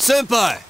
Senpai!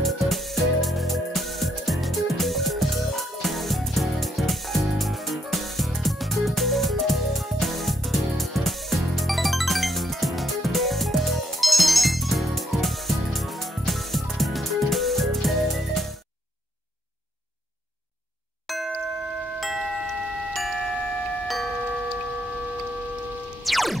Tchau!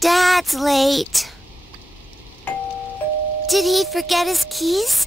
Dad's late. Did he forget his keys?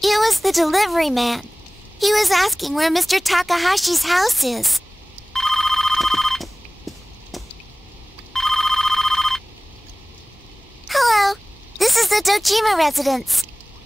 It was the delivery man. He was asking where Mr. Takahashi's house is. Hello, this is the Dojima residence.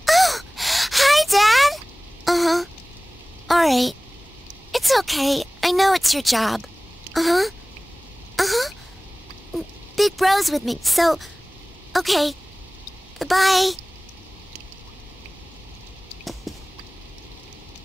Oh, hi, Dad. Uh-huh. All right. It's okay. I know it's your job. Uh-huh. Uh-huh. Big Bro's with me, so... Okay. Bye-bye.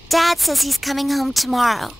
Dad says he's coming home tomorrow.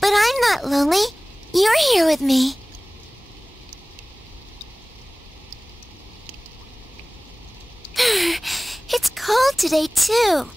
But I'm not lonely. You're here with me. it's cold today, too.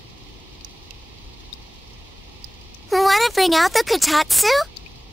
Want to bring out the kotatsu?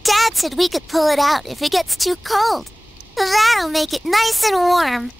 Dad said we could pull it out if it gets too cold. That'll make it nice and warm.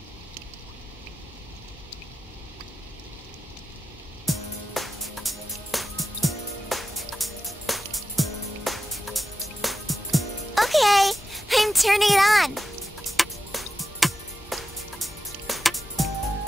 Turning it on.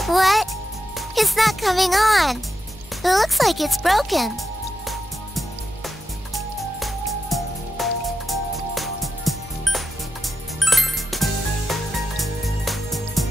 What? It's not coming on. It looks like it's broken.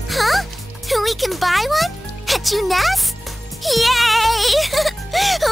Huh? We can buy one? At Junes? Yay!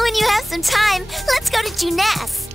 when you have some time, let's go to Junes.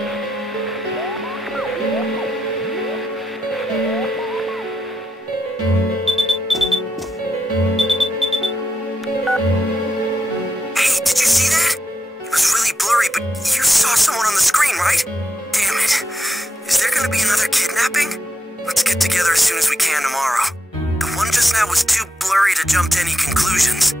Let's get together as soon as we can tomorrow. The one just now was too blurry to jump to any conclusions.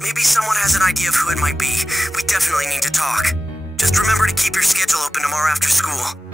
Maybe someone has an idea of who it might be. We definitely need to talk. Just remember to keep your schedule open tomorrow after school.